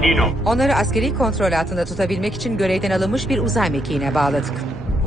Nino. Onları askeri kontrol altında tutabilmek için görevden alınmış bir uzay mekiğine bağladık.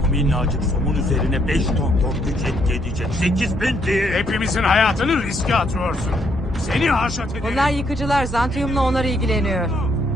O minnacık somun üzerine 5 ton ton güç etki edecek. 8 bin değil. Hepimizin hayatını riske atıyorsun. Seni haşat ederim. Bunlar yıkıcılar. Zantiyumla onlar ilgileniyor.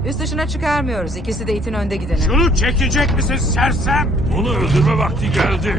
Üst dışına çıkarmıyoruz. İkisi de itin önde gideni. Şunu çekecek misin sersem? Onu öldürme vakti geldi.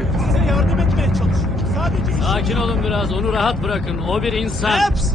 Sakin olun biraz onu rahat bırakın. O bir insan Heps!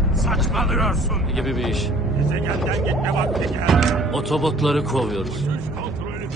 Saçmalıyorsun. gibi bir iş. Gezegenden gitme vakti geldi. Otobotları kovuyoruz.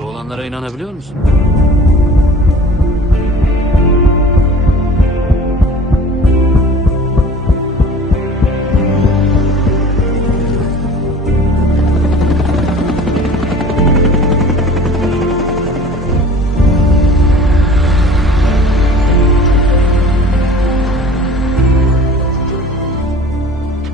Bu olanlara inanabiliyor musun?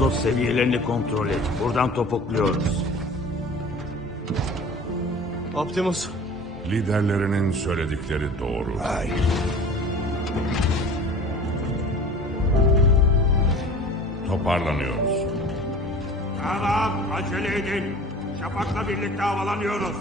Azot seviyelerini kontrol et. Buradan topukluyoruz. Optimus. Liderlerinin söyledikleri doğru. Toparlanıyoruz. Tamam acele edin. Şafak'la birlikte havalanıyoruz.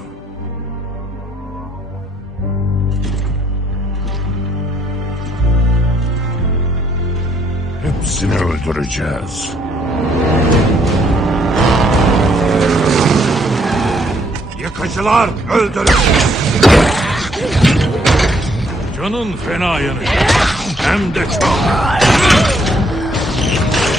Hepsini öldüreceğiz. Yıkıcılar öldürün. Canın fena yanıyor. Hem de çok.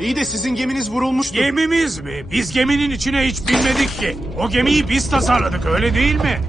İyi de sizin geminiz vurulmuştu. Gemimiz mi? Biz geminin içine hiç binmedik ki. O gemiyi biz tasarladık öyle değil mi?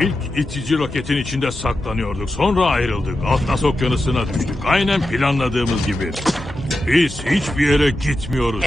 İlk itici roketin içinde saklanıyorduk. Sonra ayrıldık. Atlas okyanusuna düştük. Aynen planladığımız gibi. Biz hiçbir yere gitmiyoruz.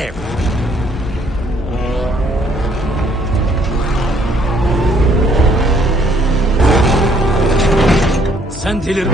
Sen delirme.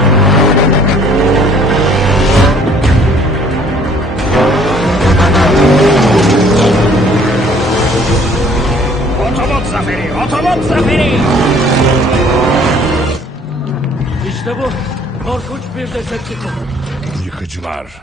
Otobot zaferi! Otobot zaferi! İşte bu. Korkunç bir Decepticon. Yıkıcılar.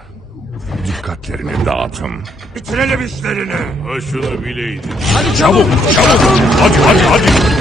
Dikkatlerini dağıtın. Bitirelim işlerini. Ha şunu bileydin. Hadi çabuk, çabuk. Hadi, hadi, hadi.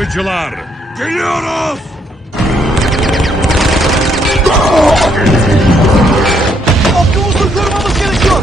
Yıkıcılar. Geliyoruz! Optimus'u korumamız gerekiyor.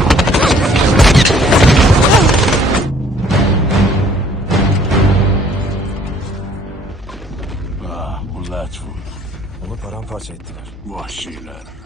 Onu paramparça ettiler. Vahşiler.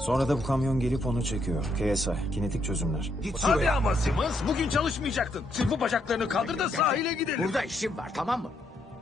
Sonra da bu kamyon gelip onu çekiyor. KSI, kinetik çözümler. Hadi ama Simmons bugün çalışmayacaktın. Çırpı bacaklarını kaldır da sahile gidelim. Burada işim var tamam mı?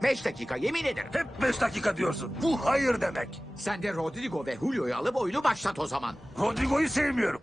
Beş dakika yemin ederim. Hep beş dakika diyorsun. Bu hayır demek. Sen de Rodrigo ve Julio'yu alıp oyunu başlat o zaman. Rodrigo'yu sevmiyorum.